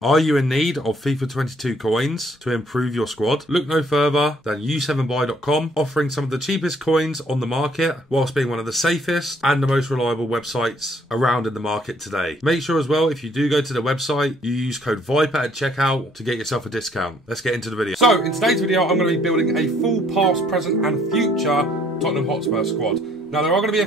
Are you in need of FIFA 22 coins to improve your squad? Look no further than u7buy.com, offering some of the cheapest coins on the market, whilst being one of the safest and the most reliable websites around in the market today. Make sure as well, if you do go to the website, you use code VIPER at checkout to get yourself a discount. Let's get into the video. So, in today's video, I'm going to be building a full past, present, and future Tottenham Hotspur squad. Now, there are going to be a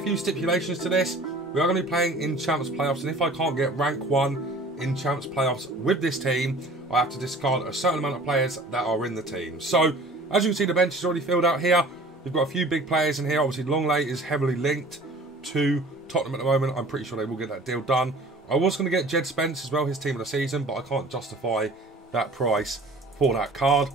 few stipulations to this. We are going to be playing in Champs playoffs, and if I can't get rank one, in Champs playoffs with this team, I have to discard a certain amount of players that are in the team. So, as you can see, the bench is already filled out here. We've got a few big players in here. Obviously, Lenglet is heavily linked to Tottenham at the moment. I'm pretty sure they will get that deal done. I was going to get Jed Spence as well, his team of the season, but I can't justify that price for that card.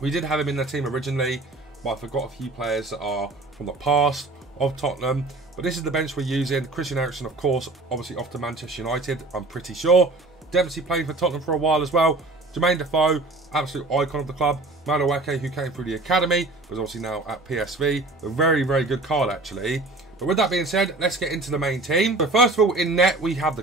We did have him in the team originally, but I forgot a few players that are from the past of Tottenham. But this is the bench we're using. Christian Eriksen, of course, obviously off to Manchester United, I'm pretty sure. Dempsey playing for Tottenham for a while as well. Jermaine Defoe, absolute icon of the club. Madueke, who came through the academy, was obviously now at PSV. A very, very good card, actually. But with that being said, let's get into the main team. So first of all, in net, we have the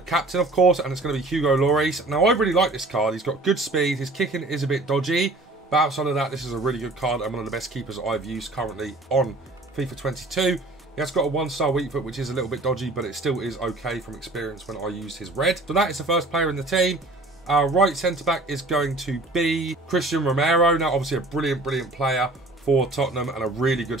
captain, of course, and it's going to be Hugo Lloris. Now, I really like this card. He's got good speed. His kicking is a bit dodgy. But outside of that, this is a really good card and one of the best keepers I've used currently on FIFA 22. He has got a one-star weak foot, which is a little bit dodgy, but it still is okay from experience when I used his red. So that is the first player in the team. Our right centre-back is going to be Cristian Romero. Now, obviously a brilliant, brilliant player for Tottenham and a really good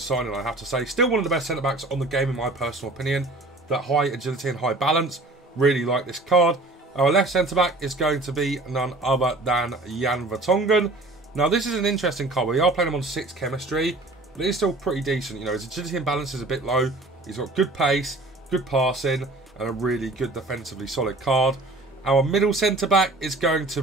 signing, I have to say. Still one of the best centre-backs on the game, in my personal opinion. That high agility and high balance. Really like this card. Our left centre-back is going to be none other than Jan Vertonghen. Now, this is an interesting card. We are playing him on 6 chemistry. But he's still pretty decent. You know, his agility and balance is a bit low. He's got good pace, good passing, and a really good defensively solid card. Our middle centre back is going to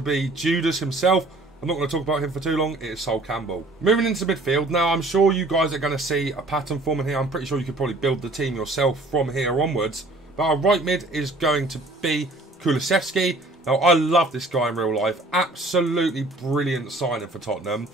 be Judas himself. I'm not going to talk about him for too long. It is Sol Campbell. Moving into midfield. Now, I'm sure you guys are going to see a pattern forming here. I'm pretty sure you could probably build the team yourself from here onwards. But our right mid is going to be Kulusevski. Now, I love this guy in real life. Absolutely brilliant signing for Tottenham.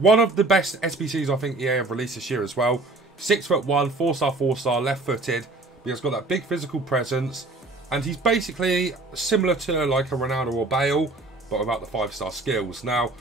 One of the best SBCs I think EA have released this year as well. Six foot one, four star, four star, left footed. He's got that big physical presence. And he's basically similar to like a Ronaldo or Bale, but without the five star skills. Now,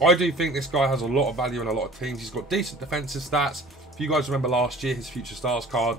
I do think this guy has a lot of value in a lot of teams. He's got decent defensive stats. If you guys remember last year, his Future Stars card,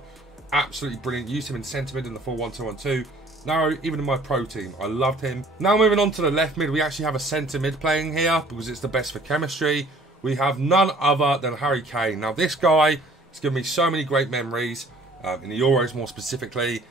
absolutely brilliant. Used him in mid in the 4 1 2 1 2. Now, even in my pro team, I loved him. Now, moving on to the left mid, we actually have a centre mid playing here because it's the best for chemistry we have none other than Harry Kane. Now, this guy has given me so many great memories, um, in the Euros more specifically.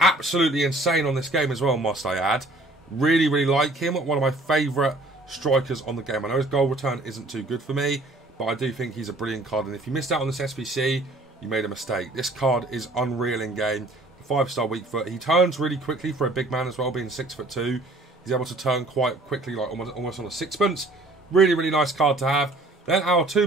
Absolutely insane on this game as well, must I add. Really, really like him. One of my favourite strikers on the game. I know his goal return isn't too good for me, but I do think he's a brilliant card. And if you missed out on this SBC, you made a mistake. This card is unreal in game. Five star weak foot. He turns really quickly for a big man as well, being six foot two. He's able to turn quite quickly, like almost, almost on a sixpence. Really, really nice card to have. Then our two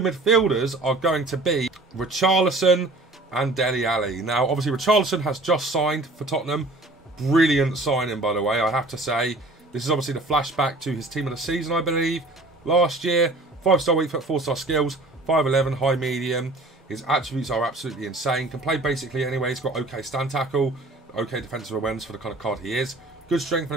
midfielders are going to be Richarlison and Dele Alli. Now, obviously, Richarlison has just signed for Tottenham. Brilliant signing, by the way, I have to say. This is obviously the flashback to his team of the season, I believe. Last year, five star weak foot, four star skills, 5'11, high medium. His attributes are absolutely insane. Can play basically anyway. He's got okay stand tackle, okay defensive awareness for the kind of card he is. Good strength and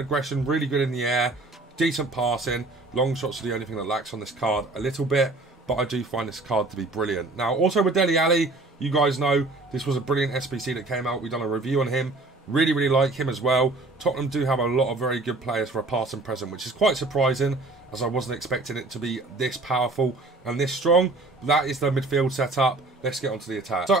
aggression, really good in the air, decent passing. Long shots are the only thing that lacks on this card a little bit but I do find this card to be brilliant. Now, also with Dele Alli, you guys know this was a brilliant SBC that came out. We've done a review on him. Really, really like him as well. Tottenham do have a lot of very good players for a past and present, which is quite surprising, as I wasn't expecting it to be this powerful and this strong. That is the midfield setup. Let's get on to the attack. So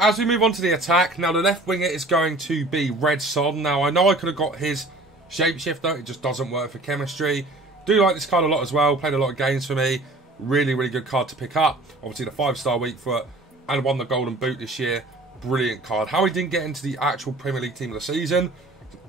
as we move on to the attack, now the left winger is going to be Red Son. Now, I know I could have got his shapeshifter. It just doesn't work for chemistry. Do like this card a lot as well. Played a lot of games for me. Really, really good card to pick up. Obviously, the five star weak foot and won the Golden Boot this year. Brilliant card. How he didn't get into the actual Premier League team of the season,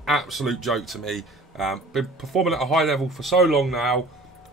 absolute joke to me. Um, been performing at a high level for so long now.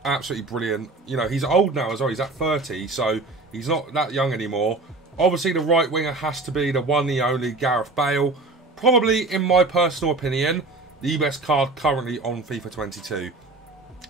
Absolutely brilliant. You know, he's old now as well. He's at 30, so he's not that young anymore. Obviously, the right winger has to be the one, the only Gareth Bale. Probably, in my personal opinion, the best card currently on FIFA 22.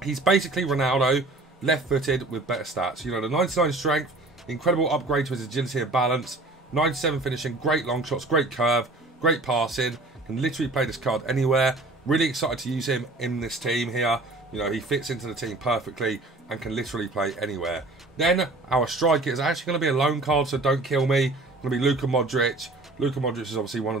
He's basically Ronaldo, left footed with better stats. You know, the 99 strength, incredible upgrade to his agility and balance, 97 finishing, great long shots, great curve, great passing, can literally play this card anywhere. Really excited to use him in this team here. You know, he fits into the team perfectly and can literally play anywhere. Then our striker is actually going to be a lone card, so don't kill me. Going to be Luka Modric. Luka Modric is obviously one of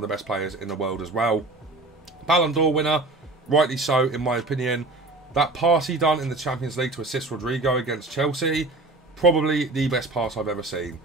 the best players in the world as well. Ballon d'Or winner, rightly so in my opinion. That pass he done in the Champions League to assist Rodrygo against Chelsea, probably the best pass I've ever seen.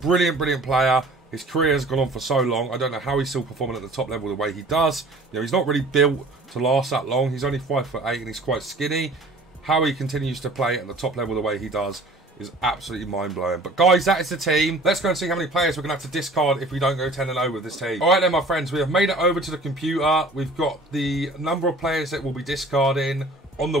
Brilliant, brilliant player. His career has gone on for so long. I don't know how he's still performing at the top level the way he does. You know, he's not really built to last that long. He's only five foot eight and he's quite skinny. How he continues to play at the top level the way he does is absolutely mind blowing. But guys, that is the team. Let's go and see how many players we're going to have to discard if we don't go 10 0 with this team. All right, then, my friends, we have made it over to the computer. We've got the number of players that we'll be discarding on the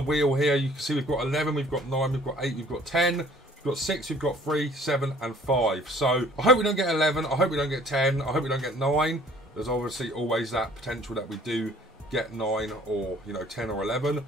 wheel here. You can see we've got 11, we've got 9, we've got 8, we've got 10. We've got 6, we've got 3, 7, and 5. So I hope we don't get 11. I hope we don't get 10. I hope we don't get 9. There's obviously always that potential that we do get 9 or, you know, 10 or 11.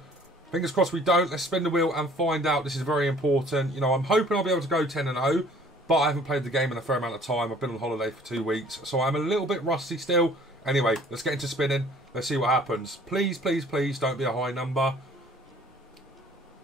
Fingers crossed we don't. Let's spin the wheel and find out. This is very important. You know, I'm hoping I'll be able to go 10 and 0, but I haven't played the game in a fair amount of time. I've been on holiday for two weeks, so I'm a little bit rusty still. Anyway, let's get into spinning. Let's see what happens. Please, please, please don't be a high number.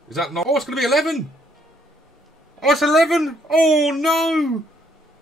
Is that not? Oh, it's going to be 11. Oh, it's 11. Oh, no.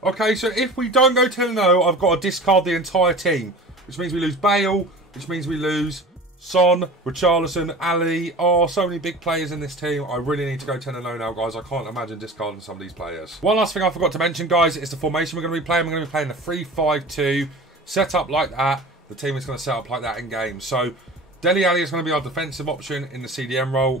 Okay, so if we don't go 10 0, I've got to discard the entire team, which means we lose Bale, which means we lose Son, Richarlison, Alli. Oh, so many big players in this team. I really need to go 10 0 now, guys. I can't imagine discarding some of these players. One last thing I forgot to mention, guys, is the formation we're going to be playing. We're going to be playing the 3 5 2, set up like that. The team is going to set up like that in game. So, Dele Alli is going to be our defensive option in the CDM role.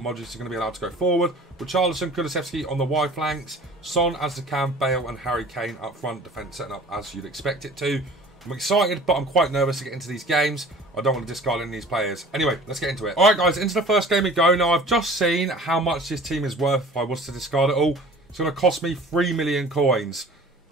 Modric is going to be allowed to go forward. Richarlison, Kulusevski on the wide flanks. Son as the cam, Bale and Harry Kane up front. Defence setting up as you'd expect it to. I'm excited, but I'm quite nervous to get into these games. I don't want to discard any of these players. Anyway, let's get into it. All right, guys, into the first game we go. Now, I've just seen how much this team is worth if I was to discard it all. It's going to cost me 3 million coins.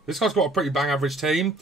This guy's got a pretty bang average team.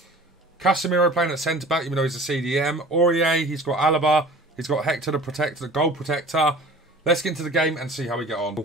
Casemiro playing at centre-back, even though he's a CDM. Aurier, he's got Alaba. He's got Hector, the protector, the goal protector. Let's get into the game and see how we get on.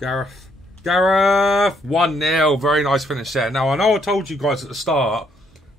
Gareth. Gareth! 1-0. Very nice finish there. Now, I know I told you guys at the start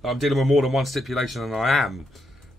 I'm dealing with more than one stipulation than I am.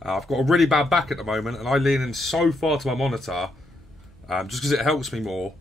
Uh, I've got a really bad back at the moment, and I lean in so far to my monitor um, just because it helps me more.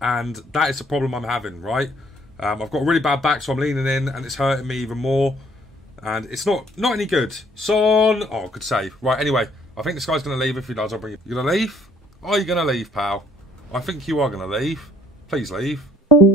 And that is the problem I'm having, right? Um, I've got a really bad back, so I'm leaning in, and it's hurting me even more. And it's not not any good. Son, oh, good save. Right, anyway, I think this guy's going to leave. If he does, I'll bring you. You going to leave? Are you going to leave, pal? I think you are going to leave. Please leave.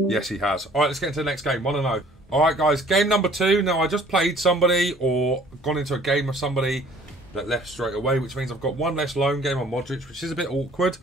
Yes, he has. All right, let's get into the next game. Want to know? Alright guys, game number two. Now I just played somebody or gone into a game of somebody that left straight away, which means I've got one less loan game on Modric, which is a bit awkward.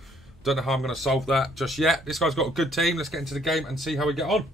Don't know how I'm going to solve that just yet. This guy's got a good team. Let's get into the game and see how we get on.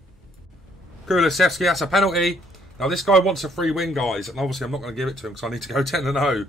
Kulusevski, that's a penalty. Now this guy wants a free win, guys, and obviously I'm not going to give it to him because I need to go 10 0.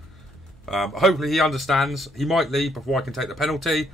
Um, hopefully he understands. He might leave before I can take the penalty.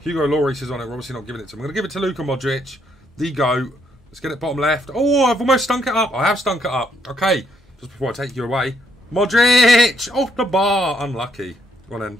Hugo Lloris is on it. We're obviously not giving it to him. I'm going to give it to Luka Modric, the GOAT. Let's get it bottom left. Oh, I've almost stunk it up. I have stunk it up. Okay, just before I take you away. Modric! Off the bar. Unlucky. Go on then.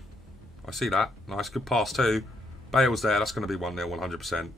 I see that. Nice. Good pass too. Bale's there. That's going to be 1-0, 100%.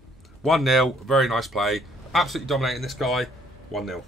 1-0. Very nice play. Absolutely dominating this guy. 1-0.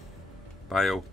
Bale.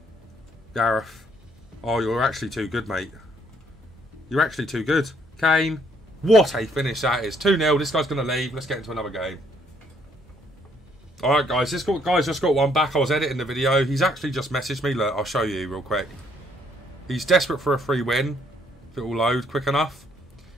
Gareth. Oh, you're actually too good, mate. You're actually too good. Kane. What a finish that is. 2-0. This guy's going to leave. Let's get into another game. Alright guys, this guy's just got one back. I was editing the video. He's actually just messaged me. Look, I'll show you real quick. He's desperate for a free win. If it will load quick enough.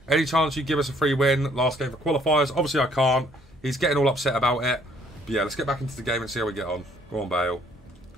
Any chance you give us a free win? Last game for qualifiers. Obviously I can't. He's getting all upset about it. But yeah, let's get back into the game and see how we get on. Go on, Bale.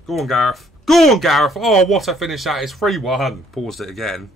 Go on, Gareth. Go on, Gareth. Oh, what a finish that is. 3-1. Paused it again.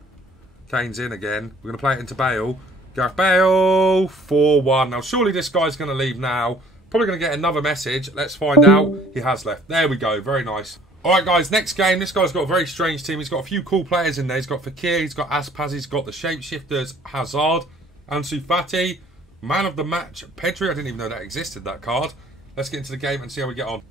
Kane's in again. We're going to play it into Bale. Gareth Bale. 4-1. Now, surely this guy's going to leave now. Probably going to get another message. Let's find out. He has left. There we go. Very nice. All right, guys. Next game. This guy's got a very strange team. He's got a few cool players in there. He's got Fekir. He's got Aspas. He's got the Shapeshifters. Hazard. Ansu Fati. Man of the match. Pedri. I didn't even know that existed, that card. Let's get into the game and see how we get on.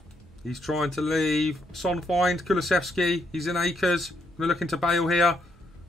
He's trying to leave. Son find. Kulusevski. He's in Acres. We're looking to Bale here.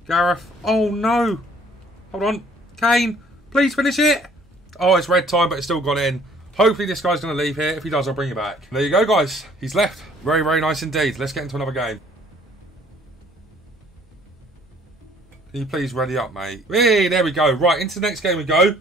Gareth. Oh, no. Hold on. Kane. Please finish it. Oh, it's red time, but it's still gone in. Hopefully this guy's going to leave here. If he does, I'll bring you back. There you go, guys. He's left. Very, very nice indeed. Let's get into another game. Can you please ready up, mate? Hey, there we go. Right, into the next game we go.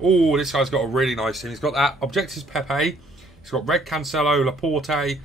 Oh, this guy's got a really nice team. He's got that Objectives Pepe. He's got Red Cancelo, Laporte,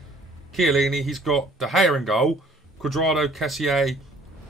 Chiellini. He's got De Gea in goal. Cuadrado, Kessié,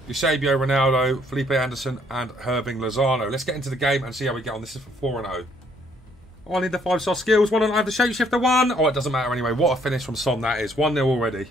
Eusebio, Ronaldo, Felipe Anderson, and Hirving Lozano. Let's get into the game and see how we get on. This is for 4 0. Oh, I need the five star skills. Why don't I have the shapeshifter one? Oh, it doesn't matter anyway. What a finish from Son that is. 1 0 already.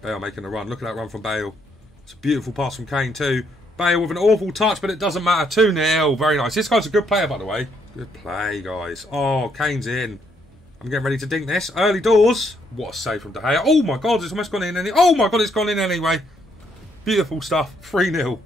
Bale making a run. Look at that run from Bale. It's a beautiful pass from Kane, too. Bale with an awful touch, but it doesn't matter. 2 0. Very nice. This guy's a good player, by the way. Good play, guys. Oh, Kane's in. I'm getting ready to dink this. Early doors. What a save from De Gea. Oh, my God. It's almost gone in. Any oh, my God. It's gone in anyway. Beautiful stuff. 3 0.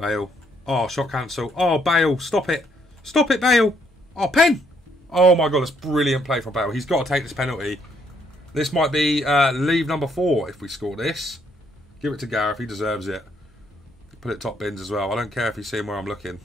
Bale. Oh, shot cancel. Oh, Bale. Stop it. Stop it, Bale. Oh, pen. Oh, my God. That's brilliant play from Bale. He's got to take this penalty. This might be uh, leave number four if we score this. Give it to Gareth. He deserves it. Put it top bins as well. I don't care if you see him where I'm looking.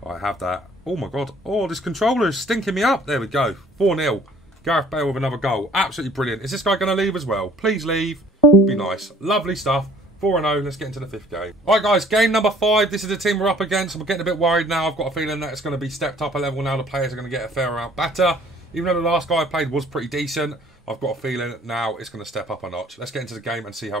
I have that. Oh my god. Oh, this controller is stinking me up. There we go. 4 0. Gareth Bale with another goal. Absolutely brilliant. Is this guy going to leave as well? Please leave. Be nice. Lovely stuff. 4 0. Let's get into the fifth game. Alright, guys. Game number five. This is the team we're up against. I'm getting a bit worried now. I've got a feeling that it's going to be stepped up a level now. The players are going to get a fair amount better. Even though the last guy I played was pretty decent, I've got a feeling now it's going to step up a notch. Let's get into the game and see how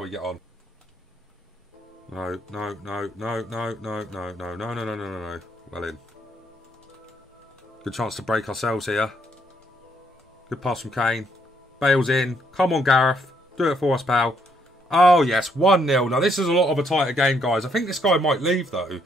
we get on. No, no, no, no, no, no, no, no, no, no, no, no, no, no. Well in. Good chance to break ourselves here. Good pass from Kane. Bale's in. Come on, Gareth. Do it for us, pal. Oh, yes. 1-0. Now, this is a lot of a tighter game, guys. I think this guy might leave, though.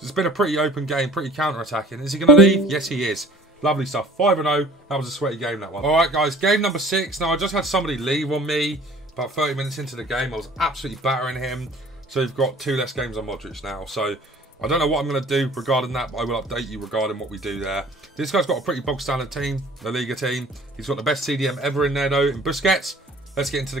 It's been a pretty open game, pretty counter-attacking. Is he going to leave? Mm. Yes, he is. Lovely stuff. 5-0. That was a sweaty game, that one. All right, guys. Game number six. Now, I just had somebody leave on me about 30 minutes into the game. I was absolutely battering him. So we've got two less games on Modric now. So I don't know what I'm going to do regarding that, but I will update you regarding what we do there. This guy's got a pretty bog standard team, the Liga team. He's got the best CDM ever in there, though, in Busquets. Let's get into the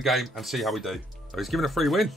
game and see how we do. So he's given a free win.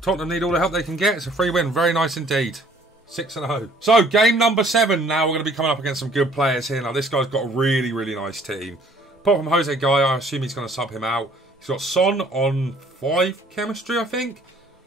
Tottenham need all the help they can get. It's a free win. Very nice indeed. 6 and 0. So, game number 7. Now we're going to be coming up against some good players here. Now, this guy's got a really, really nice team. Apart from Jose Guy, I assume he's going to sub him out. He's got Son on 5 chemistry, I think.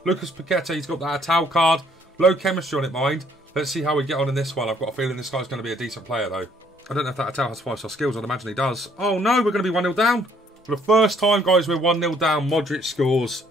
Lucas Paqueta, he's got that Atal card. Low chemistry on it, mind. Let's see how we get on in this one. I've got a feeling this guy's going to be a decent player, though. I don't know if that Atal has 5-star skills. I'd imagine he does. Oh, no, we're going to be 1-0 down. For the first time, guys, we're 1-0 down. Modric scores.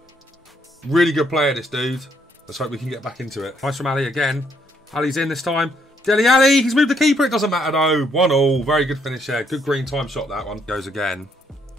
Really good player, this dude. Let's hope we can get back into it. Nice from Alli again. Alli's in this time. Dele Alli, he's moved the keeper. It doesn't matter, though. 1-all. Very good finish there. Good green time shot, that one. Goes again.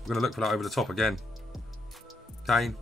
We're going to look for that over the top again. Kane.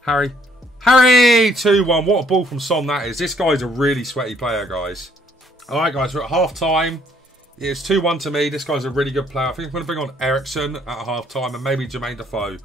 Harry. Harry! 2-1. What a ball from Son that is. This guy's a really sweaty player, guys. All right, guys. We're at half-time. It's 2-1 to me. This guy's a really good player. I think I'm going to bring on Eriksen at half-time and maybe Jermaine Defoe.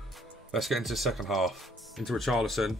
Let's get into the second half. Into Richarlison.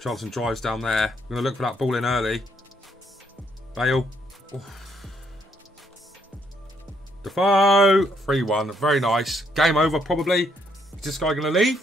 Charlton drives down there. I'm going to look for that ball in early. Bale. Oof. Defoe. 3-1. Very nice. Game over, probably. Is this guy going to leave?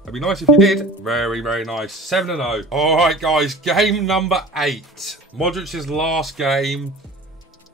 That'd be nice if you did. Very, very nice. 7-0. All right, guys. Game number 8. Modric's last game.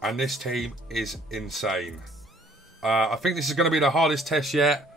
And this team is insane. Uh, I think this is going to be the hardest test yet.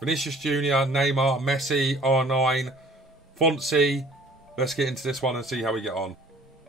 Vinicius Jr., Neymar, Messi, R9, Fonzie. Let's get into this one and see how we get on.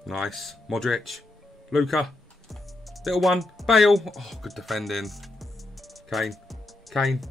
Nice. Modric. Luka. Little one. Bale. Oh, good defending. Kane. Kane.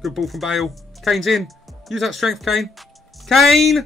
Good ball from Bale. Kane's in. Use that strength, Kane. Kane!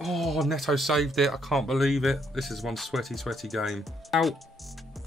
Oh, Neto saved it. I can't believe it. This is one sweaty, sweaty game. Out.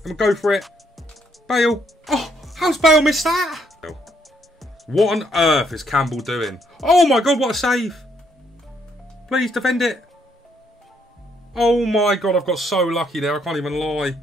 I'm going to go for it. Bale. Oh, how's Bale missed that? What on earth is Campbell doing? Oh my god, what a save. Please defend it. Oh my god, I've got so lucky there. I can't even lie.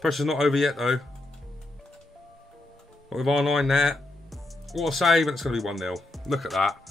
Pressure's not over yet though. Got with R9 there. What a save, and it's going to be 1-0. Look at that.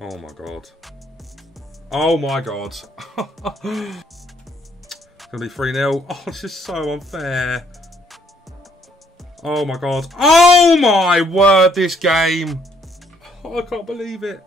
Oh my god. Oh my god. to be 3-0. Oh, this is so unfair. Oh my god. Oh my word, this game. Oh, I can't believe it.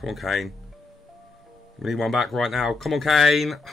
Come on, Kane. We need one back right now. Come on, Kane.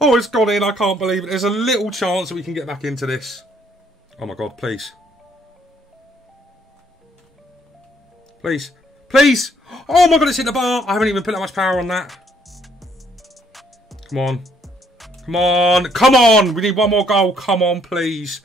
Oh, it's gone in. I can't believe it. There's a little chance that we can get back into this. Oh my god, please. Please. Please. Oh my god, it's hit the bar. I haven't even put that much power on that. Come on. Come on. Come on. We need one more goal. Come on, please.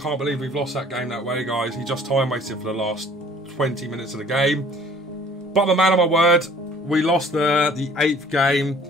Can't believe we've lost that game that way, guys. He just time wasted for the last 20 minutes of the game. But a man of my word. We lost the, the eighth game.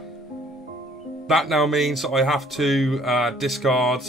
That now means that I have to uh, discard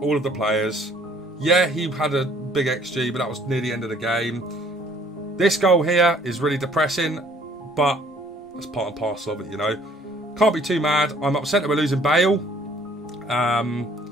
all of the players. Yeah, he had a big XG, but that was near the end of the game. This goal here is really depressing, but that's part and parcel of it, you know. Can't be too mad. I'm upset that we're losing Bale. Um,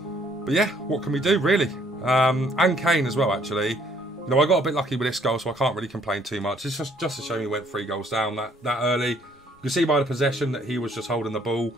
but yeah, what can we do, really? Um, and Kane as well, actually. You know, I got a bit lucky with this goal, so I can't really complain too much. It's just just to show me went three goals down that, that early. You can see by the possession that he was just holding the ball.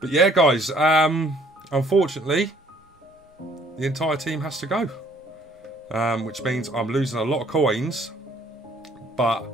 But yeah, guys, um, unfortunately, the entire team has to go. Um, which means I'm losing a lot of coins. But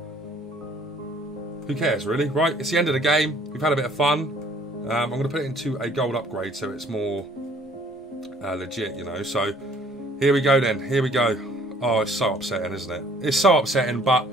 who cares, really? Right, it's the end of the game. We've had a bit of fun. Um, I'm going to put it into a gold upgrade so it's more uh, legit, you know. So here we go then. Here we go. Oh, it's so upsetting, isn't it? It's so upsetting, but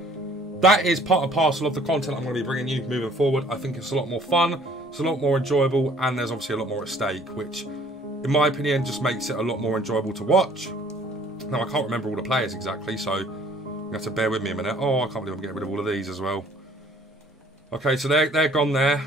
that is part and parcel of the content I'm going to be bringing you moving forward. I think it's a lot more fun, it's a lot more enjoyable, and there's obviously a lot more at stake, which, in my opinion, just makes it a lot more enjoyable to watch. Now, I can't remember all the players exactly, so you have to bear with me a minute. Oh, I can't believe I'm getting rid of all of these as well. Okay, so they're, they're gone there.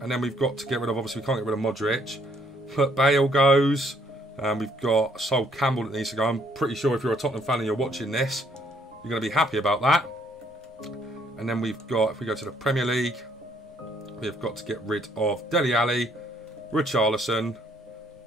And then we've got to get rid of, obviously, we can't get rid of Modric. But Bale goes. Um, we've got Sol Campbell that needs to go. I'm pretty sure if you're a Tottenham fan and you're watching this, you're going to be happy about that. And then we've got, if we go to the Premier League, we've got to get rid of Dele Alli, Richarlison,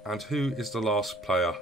and who is the last player?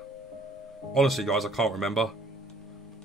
Honestly, guys, I can't remember.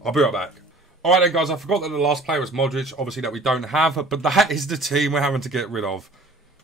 I'll be right back. All right, then, guys, I forgot that the last player was Modric, obviously that we don't have, but that is the team we're having to get rid of.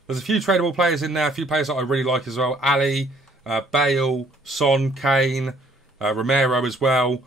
There's a few tradable players in there, a few players that I really like as well. Alli, uh, Bale, Son, Kane, uh, Romero as well.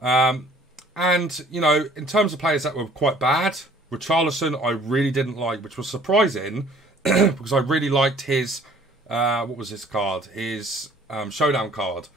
Um, and, you know, in terms of players that were quite bad, Richarlison I really didn't like, which was surprising because I really liked his, uh, what was his card? His um, showdown card.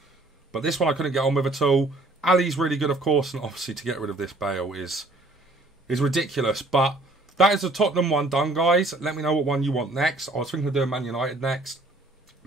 But this one I couldn't get on with at all. Alli's really good, of course, and obviously to get rid of this Bale is is ridiculous. But that is the Tottenham one done, guys. Let me know what one you want next. I was thinking of doing Man United next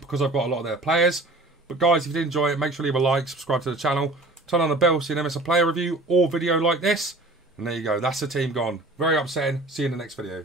because I've got a lot of their players. But guys, if you did enjoy it, make sure to leave a like, subscribe to the channel, turn on the bell so you never miss a player review or video like this. And there you go, that's the team gone. Very upsetting. See you in the next video.